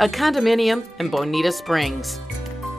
a condominium in Bonita Springs.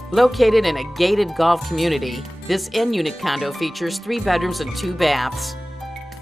Located in a gated golf community, this in unit condo features three bedrooms and two baths.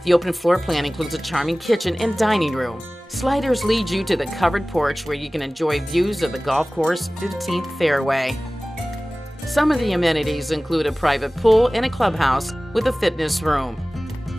The open floor plan includes a charming kitchen and dining room. Sliders lead you to the covered porch where you can enjoy views of the golf course 15th fairway. Some of the amenities include a private pool and a clubhouse with a fitness room.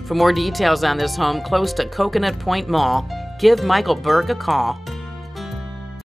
For more details on this home close to Coconut Point Mall, give Michael Burke a call